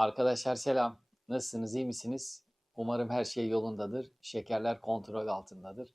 Arkadaşlar selam. Nasılsınız? iyi misiniz? Umarım her şey yolundadır. Şekerler kontrol altındadır.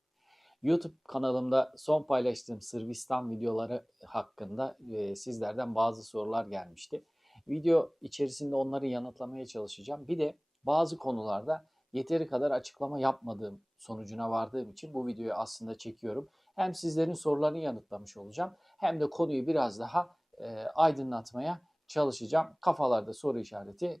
YouTube kanalımda son paylaştığım Sırbistan videoları hakkında e, sizlerden bazı sorular gelmişti. Video içerisinde onları yanıtlamaya çalışacağım. Bir de bazı konularda yeteri kadar açıklama yapmadığım sonucuna vardığım için bu videoyu aslında çekiyorum. Hem sizlerin sorularını yanıtlamış olacağım hem de konuyu biraz daha e, aydınlatmaya çalışacağım. Kafalarda soru işareti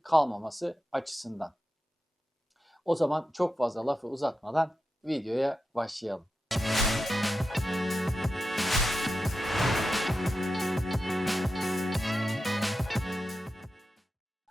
kalmaması açısından. O zaman çok fazla lafı uzatmadan videoya başlayalım.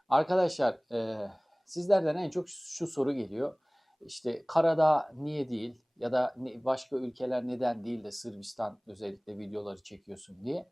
Arkadaşlar e, sizlerden en çok şu soru geliyor. İşte Karadağ niye değil ya da başka ülkeler neden değil de Sırbistan özellikle videoları çekiyorsun diye.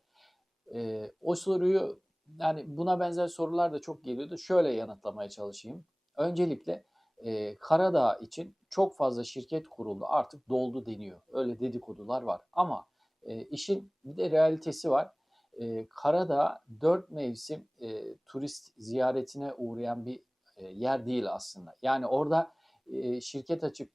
E, o soruyu yani buna benzer sorular da çok geliyordu. Şöyle yanıtlamaya çalışayım. Öncelikle e, Karadağ için çok fazla şirket kuruldu. Artık doldu deniyor. Öyle dedikodular var. Ama e, işin bir de realitesi var. E, Karadağ dört mevsim e, turist ziyaretine uğrayan bir e, yer değil aslında. Yani orada e, şirket açıp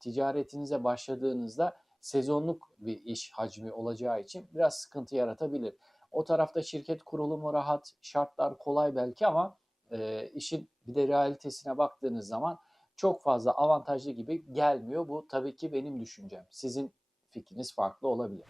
ticaretinize başladığınızda sezonluk bir iş hacmi olacağı için biraz sıkıntı yaratabilir. O tarafta şirket kurulumu rahat, şartlar kolay belki ama e, işin bir de realitesine baktığınız zaman çok fazla avantajlı gibi gelmiyor. Bu tabii ki benim düşüncem. Sizin fikriniz farklı olabilir.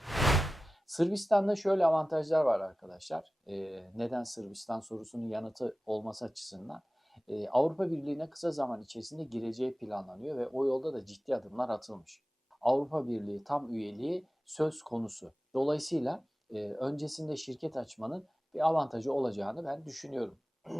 Sırbistan'da şöyle avantajlar var arkadaşlar. E, neden Sırbistan sorusunun yanıtı olması açısından. E, Avrupa Birliği'ne kısa zaman içerisinde gireceği planlanıyor ve o yolda da ciddi adımlar atılmış. Avrupa Birliği tam üyeliği söz konusu. Dolayısıyla e, öncesinde şirket açmanın bir avantajı olacağını ben düşünüyorum.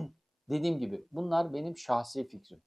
Dediğim gibi bunlar benim şahsi fikrim.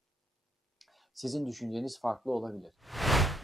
Sizin düşünceniz farklı olabilir.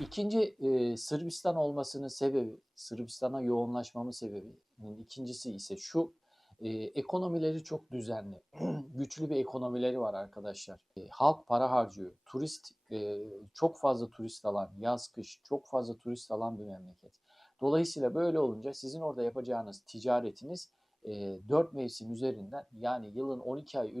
İkinci e, Sırbistan olmasının sebebi, Sırbistan'a yoğunlaşmamın sebebinin ikincisi ise şu, e, ekonomileri çok düzenli. Güçlü bir ekonomileri var arkadaşlar. E, halk para harcıyor. Turist, e, çok fazla turist alan, yaz kış çok fazla turist alan bir memleket. Dolayısıyla böyle olunca sizin orada yapacağınız ticaretiniz e, 4 mevsim üzerinden yani yılın 12 ay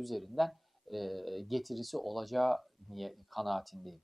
üzerinden e, getirisi olacağı niye kanaatindeyim.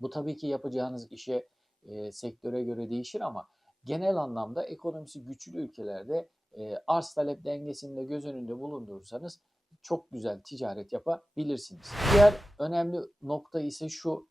Bu tabii ki yapacağınız işe, e, sektöre göre değişir ama genel anlamda ekonomisi güçlü ülkelerde e, arz talep dengesini de göz önünde bulundurursanız çok güzel ticaret yapabilirsiniz. Diğer önemli nokta ise şu,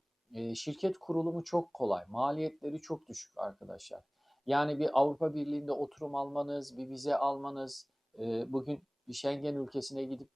şirket kurulumu çok kolay, maliyetleri çok düşük arkadaşlar. Yani bir Avrupa Birliği'nde oturum almanız, bir vize almanız, e, bugün Schengen ülkesine gidip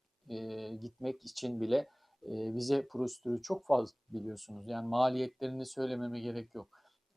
gitmek için bile vize prosedürü çok fazla biliyorsunuz. Yani maliyetlerini söylememe gerek yok.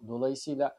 Dolayısıyla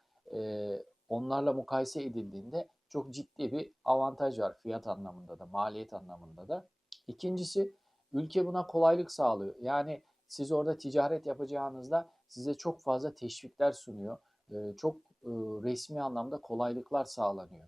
onlarla mukayese edildiğinde çok ciddi bir avantaj var fiyat anlamında da, maliyet anlamında da. İkincisi ülke buna kolaylık sağlıyor. Yani siz orada ticaret yapacağınızda size çok fazla teşvikler sunuyor. E, çok e, resmi anlamda kolaylıklar sağlanıyor.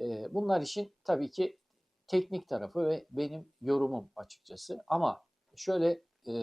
E, bunlar işin tabii ki teknik tarafı ve benim yorumum açıkçası. Ama şöyle e,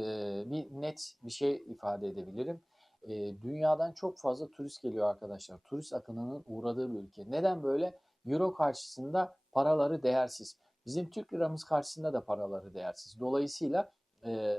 bir net bir şey ifade edebilirim. E, dünyadan çok fazla turist geliyor arkadaşlar. Turist akınının uğradığı bir ülke. Neden böyle? Euro karşısında paraları değersiz. Bizim Türk liramız karşısında da paraları değersiz. Dolayısıyla e,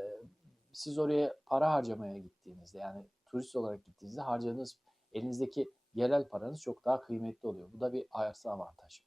siz oraya para harcamaya gittiğinizde yani turist olarak gittiğinizde harcadığınız elinizdeki yerel paranız çok daha kıymetli oluyor. Bu da bir artı avantaj.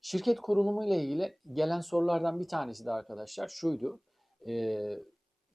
Şirket kurulumu ile ilgili gelen sorulardan bir tanesi de arkadaşlar şuydu. E,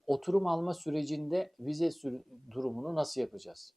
oturum alma sürecinde vize sürü- durumunu nasıl yapacağız?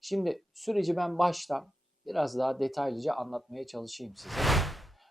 Şimdi süreci ben baştan biraz daha detaylıca anlatmaya çalışayım size.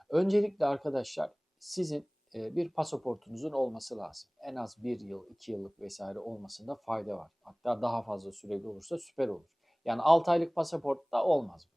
Öncelikle arkadaşlar sizin bir pasaportunuzun olması lazım. En az bir yıl, iki yıllık vesaire olmasında fayda var. Hatta daha fazla süreli olursa süper olur. Yani 6 aylık pasaport da olmaz.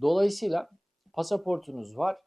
Dolayısıyla pasaportunuz var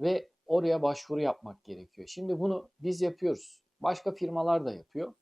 ve oraya başvuru yapmak gerekiyor. Şimdi bunu biz yapıyoruz. Başka firmalar da yapıyor.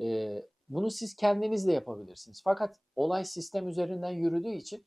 Ee, bunu siz kendiniz de yapabilirsiniz. Fakat olay sistem üzerinden yürüdüğü için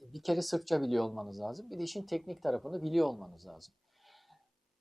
bir kere Sırpça biliyor olmanız lazım. Bir de işin teknik tarafını biliyor olmanız lazım.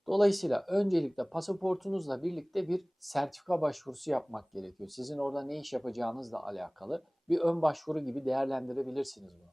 Dolayısıyla öncelikle pasaportunuzla birlikte bir sertifika başvurusu yapmak gerekiyor. Sizin orada ne iş yapacağınızla alakalı bir ön başvuru gibi değerlendirebilirsiniz bunu.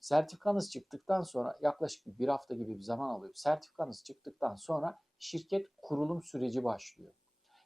Sertifikanız çıktıktan sonra yaklaşık bir hafta gibi bir zaman alıyor. Sertifikanız çıktıktan sonra şirket kurulum süreci başlıyor.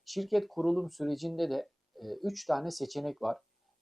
Şirket kurulum sürecinde de 3 tane seçenek var.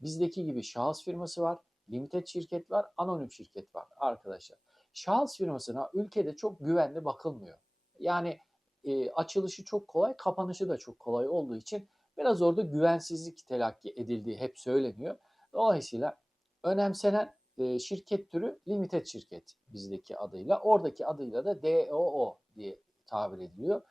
Bizdeki gibi şahıs firması var, limited şirket var, anonim şirket var arkadaşlar. Şahıs firmasına ülkede çok güvenli bakılmıyor. Yani e, açılışı çok kolay, kapanışı da çok kolay olduğu için biraz orada güvensizlik telakki edildiği hep söyleniyor. Dolayısıyla önemsenen e, şirket türü limited şirket bizdeki adıyla. Oradaki adıyla da DOO diye tabir ediliyor.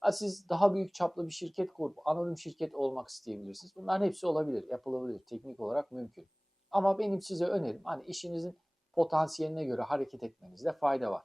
Ha, siz daha büyük çaplı bir şirket kurup anonim şirket olmak isteyebilirsiniz. Bunların hepsi olabilir, yapılabilir. Teknik olarak mümkün. Ama benim size önerim hani işinizin potansiyeline göre hareket etmenizde fayda var.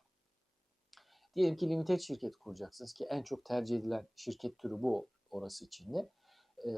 Diyelim ki limited şirket kuracaksınız ki en çok tercih edilen şirket türü bu orası içinde. E,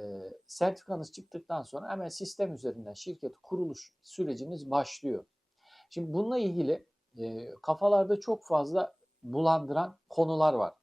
sertifikanız çıktıktan sonra hemen sistem üzerinden şirket kuruluş süreciniz başlıyor. Şimdi bununla ilgili e, kafalarda çok fazla bulandıran konular var.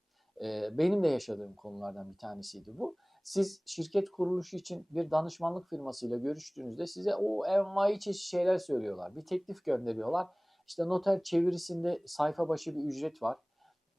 E, benim de yaşadığım konulardan bir tanesiydi bu. Siz şirket kuruluşu için bir danışmanlık firmasıyla görüştüğünüzde size o envai çeşit şeyler söylüyorlar. Bir teklif gönderiyorlar. İşte noter çevirisinde sayfa başı bir ücret var.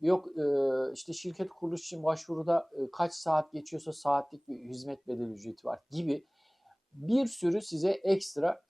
Yok işte şirket kuruluş için başvuruda kaç saat geçiyorsa saatlik bir hizmet bedeli ücreti var gibi bir sürü size ekstra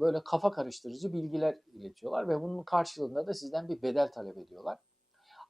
böyle kafa karıştırıcı bilgiler iletiyorlar ve bunun karşılığında da sizden bir bedel talep ediyorlar.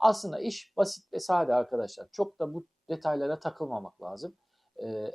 Aslında iş basit ve sade arkadaşlar. Çok da bu detaylara takılmamak lazım.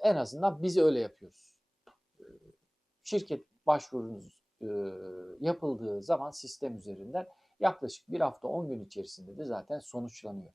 En azından biz öyle yapıyoruz. Şirket başvurunuz yapıldığı zaman sistem üzerinden yaklaşık bir hafta 10 gün içerisinde de zaten sonuçlanıyor.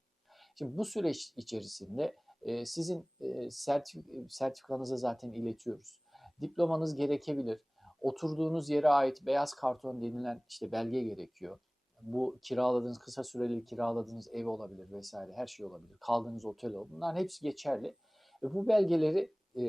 Şimdi bu süreç içerisinde e, sizin e, sertif sertifikanızı zaten iletiyoruz. Diplomanız gerekebilir. Oturduğunuz yere ait beyaz karton denilen işte belge gerekiyor. Bu kiraladığınız, kısa süreli kiraladığınız ev olabilir vesaire her şey olabilir. Kaldığınız otel olabilir. Bunların hepsi geçerli. E, bu belgeleri e,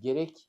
gerek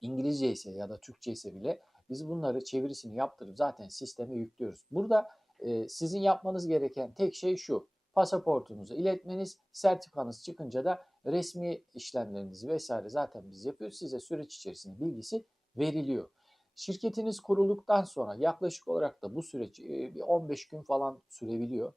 İngilizce ise ya da Türkçe ise bile biz bunları çevirisini yaptırıp zaten sisteme yüklüyoruz. Burada e, sizin yapmanız gereken tek şey şu. Pasaportunuzu iletmeniz, sertifikanız çıkınca da resmi işlemlerinizi vesaire zaten biz yapıyoruz. Size süreç içerisinde bilgisi veriliyor. Şirketiniz kurulduktan sonra yaklaşık olarak da bu süreç bir 15 gün falan sürebiliyor.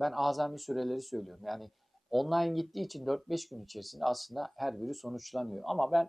Ben azami süreleri söylüyorum. Yani online gittiği için 4-5 gün içerisinde aslında her biri sonuçlanıyor. Ama ben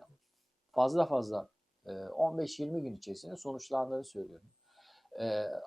fazla fazla 15-20 gün içerisinde sonuçlandığını söylüyorum.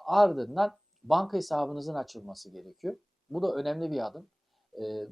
Ardından banka hesabınızın açılması gerekiyor. Bu da önemli bir adım.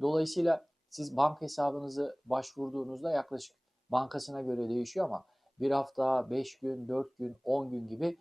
Dolayısıyla siz banka hesabınızı başvurduğunuzda yaklaşık bankasına göre değişiyor ama bir hafta, 5 gün, 4 gün, 10 gün gibi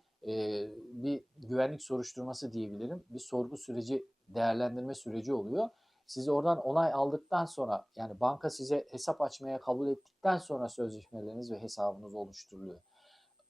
bir güvenlik soruşturması diyebilirim. Bir sorgu süreci, değerlendirme süreci oluyor. Siz oradan onay aldıktan sonra yani banka size hesap açmaya kabul ettikten sonra sözleşmeleriniz ve hesabınız oluşturuluyor.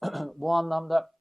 Bu anlamda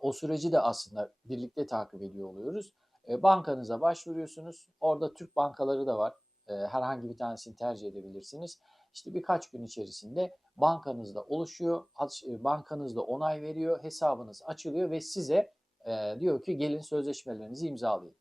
o süreci de aslında birlikte takip ediyor oluyoruz. E, bankanıza başvuruyorsunuz. Orada Türk bankaları da var. E, herhangi bir tanesini tercih edebilirsiniz. İşte birkaç gün içerisinde bankanızda oluşuyor. E, bankanızda onay veriyor. Hesabınız açılıyor ve size e, diyor ki gelin sözleşmelerinizi imzalayın.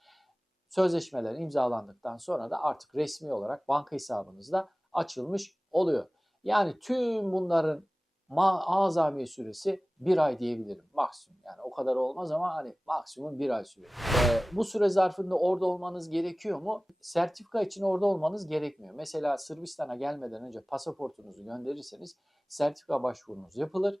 Sözleşmeler imzalandıktan sonra da artık resmi olarak banka hesabınızda açılmış oluyor. Yani tüm bunların ma azami süresi bir ay diyebilirim maksimum. Yani o kadar olmaz ama hani maksimum bir ay sürüyor. Ee, bu süre zarfında orada olmanız gerekiyor mu? Sertifika için orada olmanız gerekmiyor. Mesela Sırbistan'a gelmeden önce pasaportunuzu gönderirseniz sertifika başvurunuz yapılır.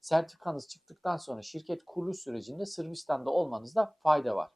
Sertifikanız çıktıktan sonra şirket kuruluş sürecinde Sırbistan'da olmanızda fayda var.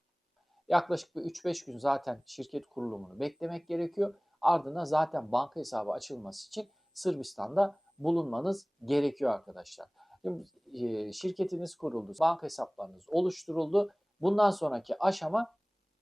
Yaklaşık bir 3-5 gün zaten şirket kurulumunu beklemek gerekiyor. Ardından zaten banka hesabı açılması için Sırbistan'da bulunmanız gerekiyor arkadaşlar. Şimdi, e, şirketiniz kuruldu, banka hesaplarınız oluşturuldu. Bundan sonraki aşama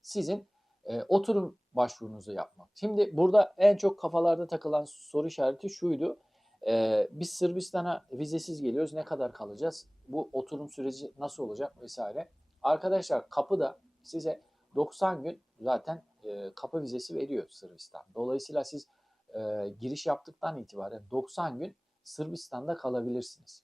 sizin e, oturum başvurunuzu yapmak. Şimdi burada en çok kafalarda takılan soru işareti şuydu. E, biz Sırbistan'a vizesiz geliyoruz. Ne kadar kalacağız? Bu oturum süreci nasıl olacak vesaire. Arkadaşlar kapıda size 90 gün zaten e, kapı vizesi veriyor Sırbistan. Dolayısıyla siz e, giriş yaptıktan itibaren 90 gün Sırbistan'da kalabilirsiniz.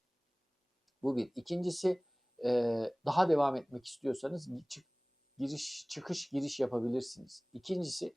Bu bir. İkincisi e, daha devam etmek istiyorsanız çık, giriş çıkış giriş yapabilirsiniz. İkincisi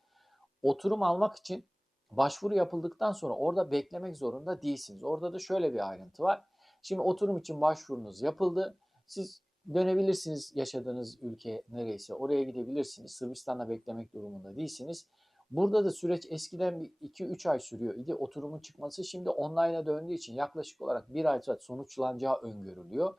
oturum almak için başvuru yapıldıktan sonra orada beklemek zorunda değilsiniz. Orada da şöyle bir ayrıntı var. Şimdi oturum için başvurunuz yapıldı. Siz dönebilirsiniz yaşadığınız ülke nereyse oraya gidebilirsiniz. Sırbistan'da beklemek durumunda değilsiniz. Burada da süreç eskiden 2-3 ay sürüyor idi oturumun çıkması. Şimdi online'a döndüğü için yaklaşık olarak bir ay sonuçlanacağı öngörülüyor.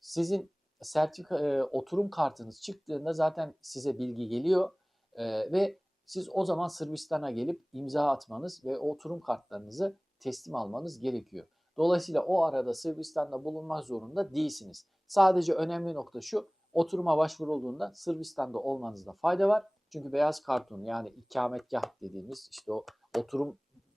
Sizin sertifika e, oturum kartınız çıktığında zaten size bilgi geliyor E, ve siz o zaman Sırbistan'a gelip imza atmanız ve oturum kartlarınızı teslim almanız gerekiyor. Dolayısıyla o arada Sırbistan'da bulunmak zorunda değilsiniz. Sadece önemli nokta şu, oturuma başvurulduğunda Sırbistan'da olmanızda fayda var. Çünkü beyaz karton yani ikametgah dediğimiz işte o oturumu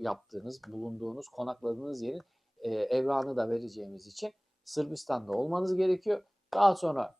yaptığınız, bulunduğunuz, konakladığınız yerin e, evranı da vereceğimiz için Sırbistan'da olmanız gerekiyor. Daha sonra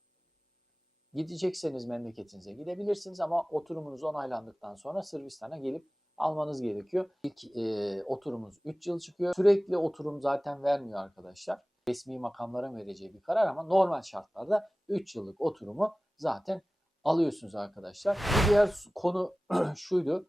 gidecekseniz memleketinize gidebilirsiniz ama oturumunuz onaylandıktan sonra Sırbistan'a gelip almanız gerekiyor. İlk e, oturumumuz 3 yıl çıkıyor. Sürekli oturum zaten vermiyor arkadaşlar. Resmi makamlara vereceği bir karar ama normal şartlarda 3 yıllık oturumu zaten alıyorsunuz arkadaşlar. Bir diğer konu şuydu.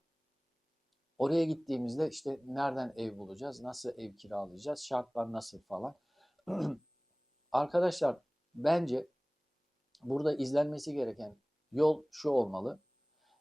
Oraya gittiğimizde işte nereden ev bulacağız, nasıl ev kiralayacağız, şartlar nasıl falan. Arkadaşlar bence burada izlenmesi gereken yol şu olmalı.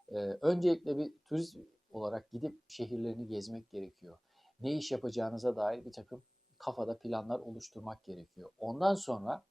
Ee, öncelikle bir turist olarak gidip şehirlerini gezmek gerekiyor. Ne iş yapacağınıza dair bir takım kafada planlar oluşturmak gerekiyor. Ondan sonra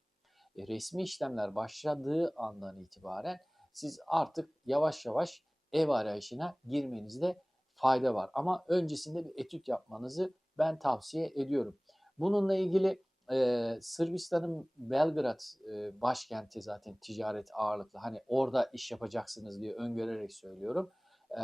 e, resmi işlemler başladığı andan itibaren siz artık yavaş yavaş ev arayışına girmenizde fayda var. Ama öncesinde bir etüt yapmanızı ben tavsiye ediyorum. Bununla ilgili e, Sırbistan'ın Belgrad e, başkenti zaten ticaret ağırlıklı. Hani orada iş yapacaksınız diye öngörerek söylüyorum. E,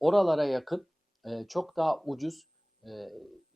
oralara yakın e, çok daha ucuz e,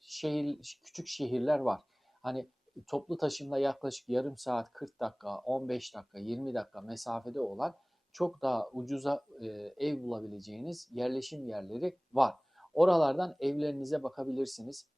şehir küçük şehirler var. Hani toplu taşımda yaklaşık yarım saat 40 dakika, 15 dakika, 20 dakika mesafede olan çok daha ucuza e, ev bulabileceğiniz yerleşim yerleri var. Oralardan evlerinize bakabilirsiniz.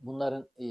Bunların e,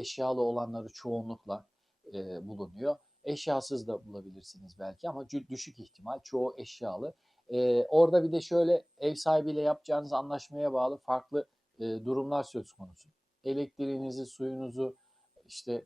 eşyalı olanları çoğunlukla e, bulunuyor. Eşyasız da bulabilirsiniz belki ama düşük ihtimal çoğu eşyalı. E, orada bir de şöyle ev sahibiyle yapacağınız anlaşmaya bağlı farklı e, durumlar söz konusu. Elektriğinizi, suyunuzu, işte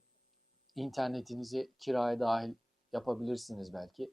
internetinizi kiraya dahil yapabilirsiniz belki.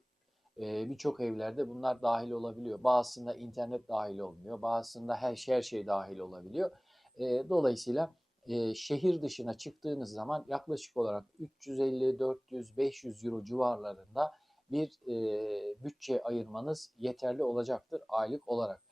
Ee, Birçok evlerde bunlar dahil olabiliyor. Bazısında internet dahil olmuyor. Bazısında her şey, her şey dahil olabiliyor. Ee, dolayısıyla e, şehir dışına çıktığınız zaman yaklaşık olarak 350, 400, 500 euro civarlarında bir e, bütçe ayırmanız yeterli olacaktır aylık olarak.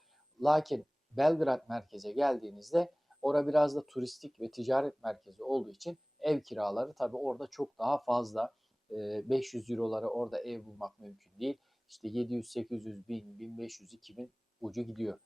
Lakin Belgrad merkeze geldiğinizde Ora biraz da turistik ve ticaret merkezi olduğu için ev kiraları tabii orada çok daha fazla. 500 eurolara orada ev bulmak mümkün değil. İşte 700, 800, 1000, 1500, 2000 ucu gidiyor.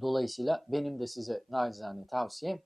Dolayısıyla benim de size nacizane tavsiyem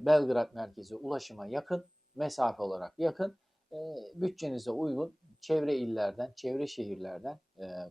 Belgrad merkezi ulaşıma yakın, mesafe olarak yakın, bütçenize uygun çevre illerden, çevre şehirlerden,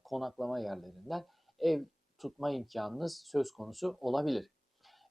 konaklama yerlerinden ev tutma imkanınız söz konusu olabilir.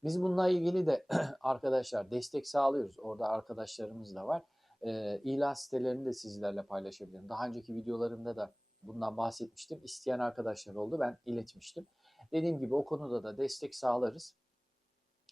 Biz bununla ilgili de arkadaşlar destek sağlıyoruz. Orada arkadaşlarımız da var. E, ilan sitelerini de sizlerle paylaşabilirim. Daha önceki videolarımda da bundan bahsetmiştim. İsteyen arkadaşlar oldu. Ben iletmiştim. Dediğim gibi o konuda da destek sağlarız.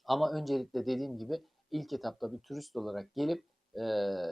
Ama öncelikle dediğim gibi ilk etapta bir turist olarak gelip e,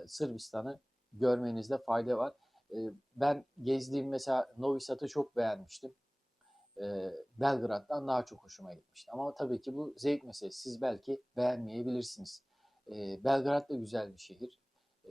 Sırbistan'ı görmenizde fayda var. E, ben gezdiğim mesela Novi Sad'ı çok beğenmiştim e, Belgrad'dan daha çok hoşuma gitmişti. Ama tabii ki bu zevk meselesi. Siz belki beğenmeyebilirsiniz. E, Belgrad da güzel bir şehir.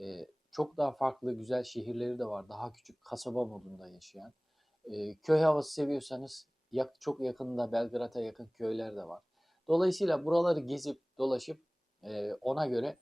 E, çok daha farklı güzel şehirleri de var. Daha küçük kasaba modunda yaşayan. E, köy havası seviyorsanız yak, çok yakında Belgrad'a yakın köyler de var. Dolayısıyla buraları gezip dolaşıp e, ona göre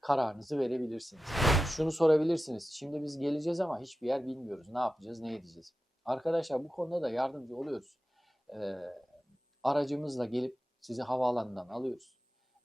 kararınızı verebilirsiniz. Şunu sorabilirsiniz. Şimdi biz geleceğiz ama hiçbir yer bilmiyoruz. Ne yapacağız, ne edeceğiz? Arkadaşlar bu konuda da yardımcı oluyoruz e, aracımızla gelip sizi havaalanından alıyoruz.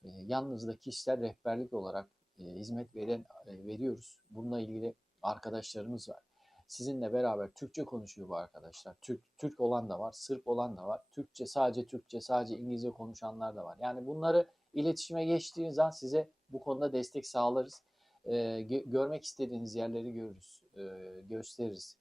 E, yanınızda kişisel rehberlik olarak e, hizmet veren e, veriyoruz. Bununla ilgili arkadaşlarımız var. Sizinle beraber Türkçe konuşuyor bu arkadaşlar. Türk Türk olan da var, Sırp olan da var. Türkçe sadece Türkçe, sadece İngilizce konuşanlar da var. Yani bunları iletişime geçtiğiniz zaman size bu konuda destek sağlarız. E, görmek istediğiniz yerleri görürüz, e, gösteririz.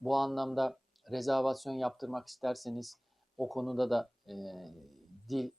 Bu anlamda rezervasyon yaptırmak isterseniz o konuda da e, dil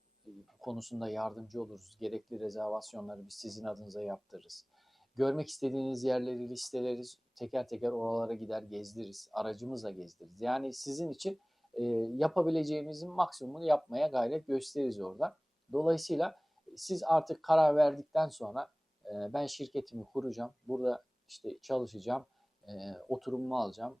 konusunda yardımcı oluruz. Gerekli rezervasyonları biz sizin adınıza yaptırırız. görmek istediğiniz yerleri listeleriz. Teker teker oralara gider gezdiririz. Aracımızla gezdiririz. Yani sizin için e, yapabileceğimizin maksimumunu yapmaya gayret gösteririz orada. Dolayısıyla siz artık karar verdikten sonra e, ben şirketimi kuracağım. Burada işte çalışacağım. E, oturumumu alacağım.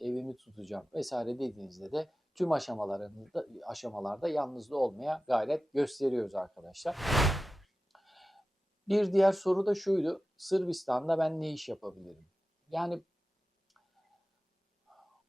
Evimi tutacağım vesaire dediğinizde de tüm aşamalarında aşamalarda yalnızda olmaya gayret gösteriyoruz arkadaşlar. Bir diğer soru da şuydu. Sırbistan'da ben ne iş yapabilirim? Yani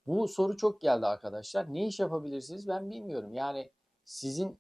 bu soru çok geldi arkadaşlar. Ne iş yapabilirsiniz ben bilmiyorum. Yani sizin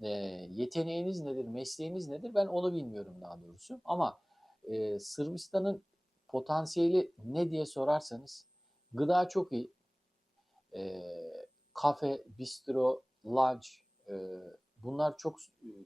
e, yeteneğiniz nedir, mesleğiniz nedir ben onu bilmiyorum daha doğrusu. Ama e, Sırbistan'ın potansiyeli ne diye sorarsanız gıda çok iyi. E, kafe, bistro, lunch e, bunlar çok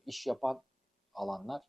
iş yapan alanlar.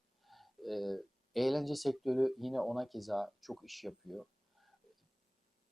E, eğlence sektörü yine ona keza çok iş yapıyor.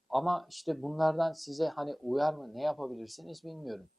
Ama işte bunlardan size hani uyar mı ne yapabilirsiniz bilmiyorum.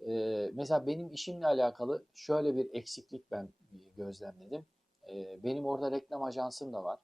Ee, mesela benim işimle alakalı şöyle bir eksiklik ben gözlemledim. Ee, benim orada reklam ajansım da var.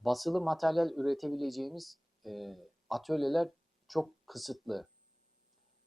Basılı materyal üretebileceğimiz e, atölyeler çok kısıtlı.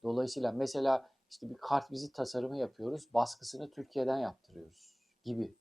Dolayısıyla mesela işte bir kart vizit tasarımı yapıyoruz. Baskısını Türkiye'den yaptırıyoruz gibi.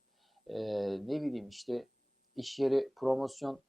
Ee, ne bileyim işte iş yeri promosyon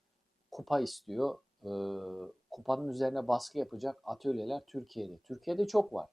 kupa istiyor. Ee, kupanın üzerine baskı yapacak atölyeler Türkiye'de. Türkiye'de çok var.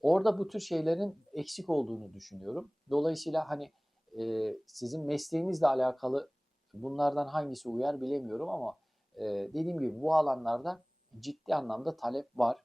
Orada bu tür şeylerin eksik olduğunu düşünüyorum. Dolayısıyla hani e, sizin mesleğinizle alakalı bunlardan hangisi uyar bilemiyorum ama e, dediğim gibi bu alanlarda ciddi anlamda talep var.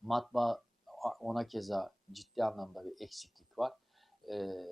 Matbaa ona keza ciddi anlamda bir eksiklik var. E,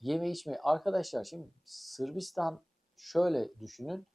yeme içme arkadaşlar şimdi Sırbistan şöyle düşünün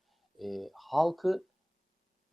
e, halkı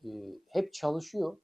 e, hep çalışıyor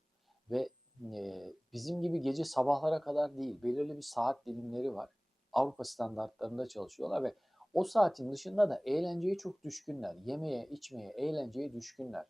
ve e, bizim gibi gece sabahlara kadar değil belirli bir saat dilimleri var. Avrupa standartlarında çalışıyorlar ve o saatin dışında da eğlenceye çok düşkünler. Yemeye, içmeye, eğlenceye düşkünler.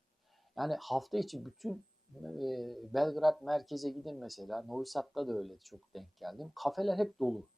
Yani hafta içi bütün e, Belgrad merkeze gidin mesela. Novi Sad'da da öyle çok denk geldim. Kafeler hep dolu.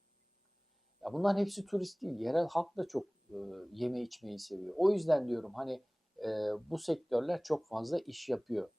Ya bunların hepsi turist değil. Yerel halk da çok e, yeme içmeyi seviyor. O yüzden diyorum hani e, bu sektörler çok fazla iş yapıyor.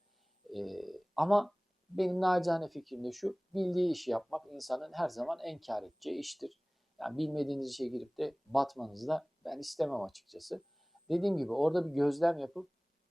E, ama benim nacizane fikrim de şu, bildiği işi yapmak insanın her zaman en kar edeceği iştir. Yani bilmediğiniz işe girip de batmanızı da ben istemem açıkçası. Dediğim gibi orada bir gözlem yapıp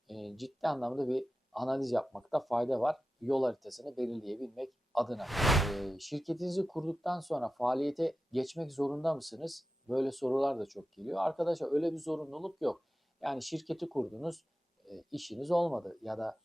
e, ciddi anlamda bir analiz yapmakta fayda var. Yol haritasını belirleyebilmek adına. E, şirketinizi kurduktan sonra faaliyete geçmek zorunda mısınız? Böyle sorular da çok geliyor. Arkadaşlar öyle bir zorunluluk yok. Yani şirketi kurdunuz, e, işiniz olmadı ya da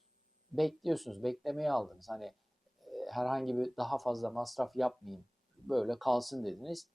bekliyorsunuz, beklemeye aldınız. Hani e, herhangi bir daha fazla masraf yapmayayım, böyle kalsın dediniz.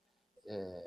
E,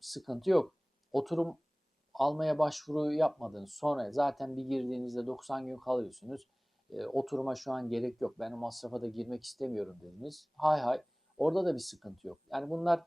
sıkıntı yok. Oturum almaya başvuru yapmadınız. Sonra zaten bir girdiğinizde 90 gün kalıyorsunuz. E, oturuma şu an gerek yok. Ben o masrafa da girmek istemiyorum dediniz. Hay hay. Orada da bir sıkıntı yok. Yani bunlar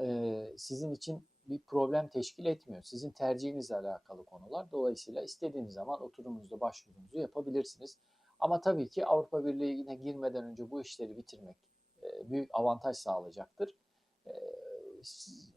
e, sizin için bir problem teşkil etmiyor. Sizin tercihinizle alakalı konular. Dolayısıyla istediğiniz zaman oturumunuzda başvurunuzu yapabilirsiniz. Ama tabii ki Avrupa Birliği'ne girmeden önce bu işleri bitirmek e, büyük avantaj sağlayacaktır.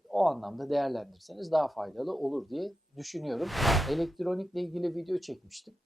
O anlamda değerlendirseniz daha faydalı olur diye düşünüyorum. Elektronikle ilgili video çekmiştim.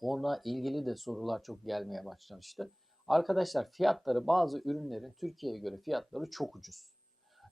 Onunla ilgili de sorular çok gelmeye başlamıştı. Arkadaşlar fiyatları bazı ürünlerin Türkiye'ye göre fiyatları çok ucuz.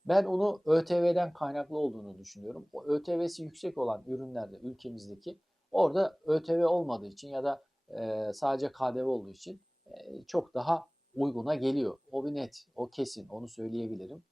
Ben onu ÖTV'den kaynaklı olduğunu düşünüyorum. O ÖTV'si yüksek olan ürünlerde ülkemizdeki orada ÖTV olmadığı için ya da e, sadece KDV olduğu için e, çok daha uyguna geliyor. O bir net, o kesin, onu söyleyebilirim.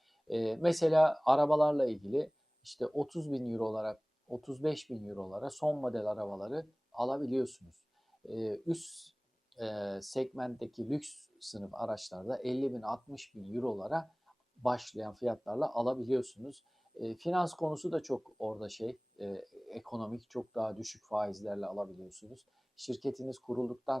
E, mesela arabalarla ilgili işte 30 bin euro olarak 35 bin eurolara son model arabaları alabiliyorsunuz. E, üst e, segmentteki lüks sınıf araçlarda 50 bin 60 bin eurolara başlayan fiyatlarla alabiliyorsunuz. E, finans konusu da çok orada şey e, ekonomik çok daha düşük faizlerle alabiliyorsunuz. Şirketiniz kurulduktan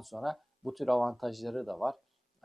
sonra bu tür avantajları da var.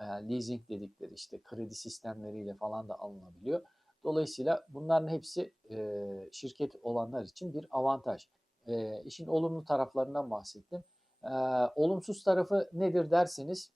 E, leasing dedikleri işte kredi sistemleriyle falan da alınabiliyor. Dolayısıyla bunların hepsi e, şirket olanlar için bir avantaj. E, işin olumlu taraflarından bahsettim. E, olumsuz tarafı nedir derseniz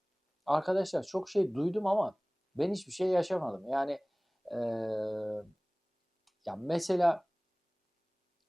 arkadaşlar çok şey duydum ama ben hiçbir şey yaşamadım. Yani e, ya mesela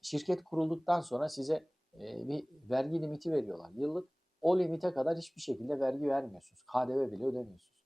şirket kurulduktan sonra size e, bir vergi limiti veriyorlar. Yıllık o limite kadar hiçbir şekilde vergi vermiyorsunuz. KDV bile ödemiyorsunuz.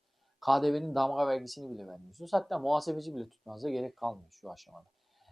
KDV'nin damga vergisini bile vermiyorsunuz. Hatta muhasebeci bile tutmanıza gerek kalmıyor şu aşamada.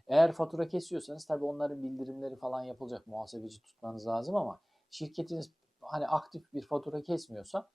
Eğer fatura kesiyorsanız tabii onların bildirimleri falan yapılacak. Muhasebeci tutmanız lazım ama şirketiniz hani aktif bir fatura kesmiyorsa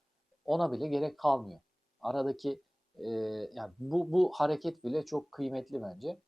ona bile gerek kalmıyor. Aradaki e, yani bu, bu hareket bile çok kıymetli bence.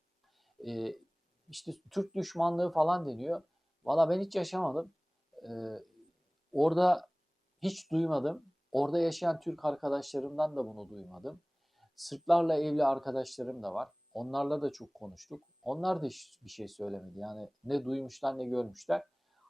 E, işte Türk düşmanlığı falan deniyor. Valla ben hiç yaşamadım. E, orada hiç duymadım. Orada yaşayan Türk arkadaşlarımdan da bunu duymadım. Sırplarla evli arkadaşlarım da var. Onlarla da çok konuştuk. Onlar da hiçbir şey söylemedi. Yani ne duymuşlar ne görmüşler.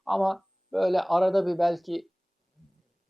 Ama böyle arada bir belki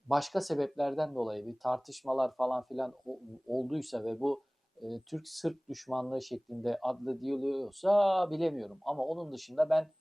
başka sebeplerden dolayı bir tartışmalar falan filan olduysa ve bu e, Türk-Sırp düşmanlığı şeklinde adlediliyorsa bilemiyorum. Ama onun dışında ben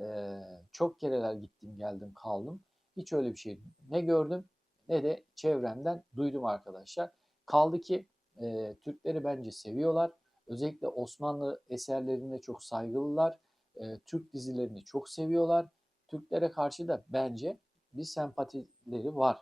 e, çok kereler gittim geldim kaldım. Hiç öyle bir şey ne gördüm ne de çevremden duydum arkadaşlar. Kaldı ki e, Türkleri bence seviyorlar. Özellikle Osmanlı eserlerinde çok saygılılar. E, Türk dizilerini çok seviyorlar. Türklere karşı da bence bir sempatileri var.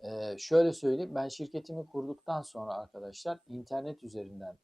Ee, şöyle söyleyeyim ben şirketimi kurduktan sonra arkadaşlar internet üzerinden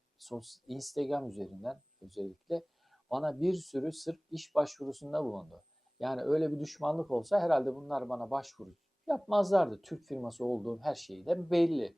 Instagram üzerinden özellikle bana bir sürü sırf iş başvurusunda bulundu. Yani öyle bir düşmanlık olsa herhalde bunlar bana başvuru yapmazlardı. Türk firması olduğum her şeyi de belli.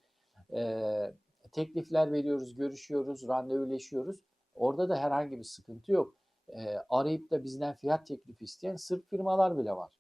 Ee, teklifler veriyoruz, görüşüyoruz, randevuleşiyoruz. Orada da herhangi bir sıkıntı yok. Ee, arayıp da bizden fiyat teklifi isteyen Sırp firmalar bile var.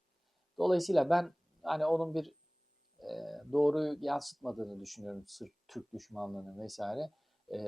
Dolayısıyla ben hani onun bir e, doğruyu yansıtmadığını düşünüyorum sırf Türk düşmanlığının vesaire. E,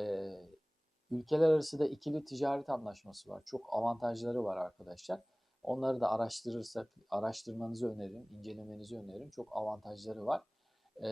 ülkeler arası da ikili ticaret anlaşması var. Çok avantajları var arkadaşlar. Onları da araştırırsak, araştırmanızı öneririm, incelemenizi öneririm. Çok avantajları var. E,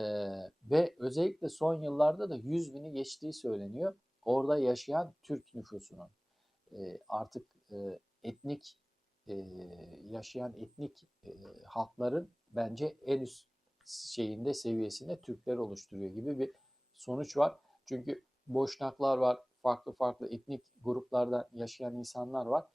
ve özellikle son yıllarda da 100 bini geçtiği söyleniyor. Orada yaşayan Türk nüfusunun e, artık e, etnik e, yaşayan etnik e, halkların bence en üst şeyinde seviyesinde Türkler oluşturuyor gibi bir sonuç var. Çünkü boşnaklar var, farklı farklı etnik gruplarda yaşayan insanlar var.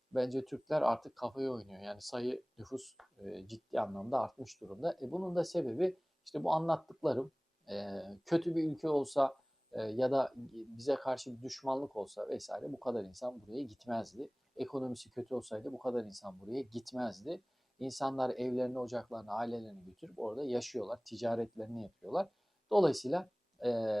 Bence Türkler artık kafayı oynuyor. Yani sayı nüfus e, ciddi anlamda artmış durumda. E bunun da sebebi işte bu anlattıklarım. E, kötü bir ülke olsa e, ya da bize karşı bir düşmanlık olsa vesaire bu kadar insan buraya gitmezdi. Ekonomisi kötü olsaydı bu kadar insan buraya gitmezdi. İnsanlar evlerini, ocaklarını, ailelerini götürüp orada yaşıyorlar, ticaretlerini yapıyorlar. Dolayısıyla e,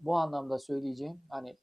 bu anlamda söyleyeceğim hani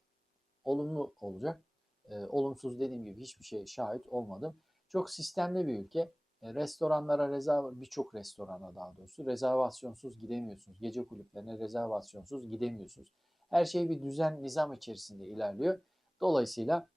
olumlu olacak. E, olumsuz dediğim gibi hiçbir şey şahit olmadım. Çok sistemli bir ülke. E, restoranlara rezerv birçok restorana daha doğrusu rezervasyonsuz gidemiyorsunuz. Gece kulüplerine rezervasyonsuz gidemiyorsunuz. Her şey bir düzen, nizam içerisinde ilerliyor. Dolayısıyla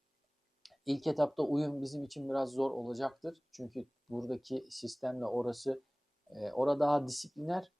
İlk etapta uyum bizim için biraz zor olacaktır. Çünkü buradaki sistemle orası e, orada daha disipliner,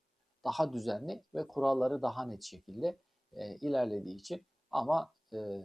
daha düzenli ve kuralları daha net şekilde e, ilerlediği için ama e,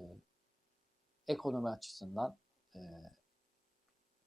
ekonomi açısından e,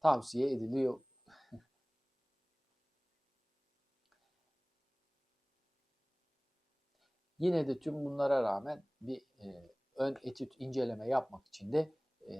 tavsiye ediliyor. Yine de tüm bunlara rağmen bir e, ön etüt inceleme yapmak için de e,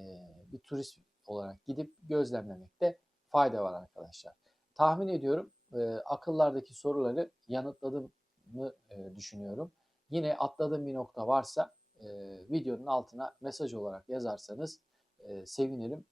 bir turist olarak gidip gözlemlemekte fayda var arkadaşlar. Tahmin ediyorum e, akıllardaki soruları yanıtladığımı e, düşünüyorum. Yine atladığım bir nokta varsa e, videonun altına mesaj olarak yazarsanız e, sevinirim.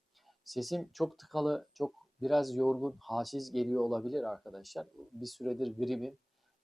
Sesim çok tıkalı, çok biraz yorgun, halsiz geliyor olabilir arkadaşlar. Bir süredir gribim.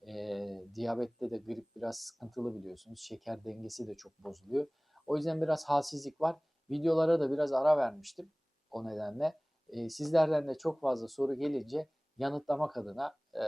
E, diyabette de grip biraz sıkıntılı biliyorsunuz. Şeker dengesi de çok bozuluyor. O yüzden biraz halsizlik var. Videolara da biraz ara vermiştim o nedenle. E, sizlerden de çok fazla soru gelince yanıtlamak adına e,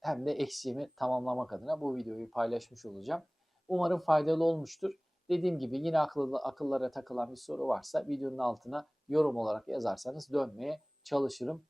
hem de eksiğimi tamamlamak adına bu videoyu paylaşmış olacağım. Umarım faydalı olmuştur. Dediğim gibi yine akıllı, akıllara takılan bir soru varsa videonun altına yorum olarak yazarsanız dönmeye çalışırım.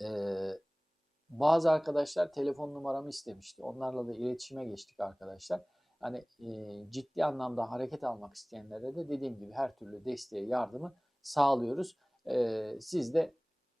Ee, bazı arkadaşlar telefon numaramı istemişti. Onlarla da iletişime geçtik arkadaşlar hani e, ciddi anlamda hareket almak isteyenlere de dediğim gibi her türlü desteği, yardımı sağlıyoruz. E, siz de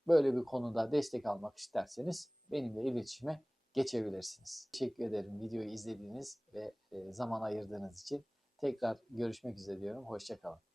böyle bir konuda destek almak isterseniz benimle iletişime geçebilirsiniz. Teşekkür ederim videoyu izlediğiniz ve zaman ayırdığınız için. Tekrar görüşmek üzere diyorum. Hoşçakalın.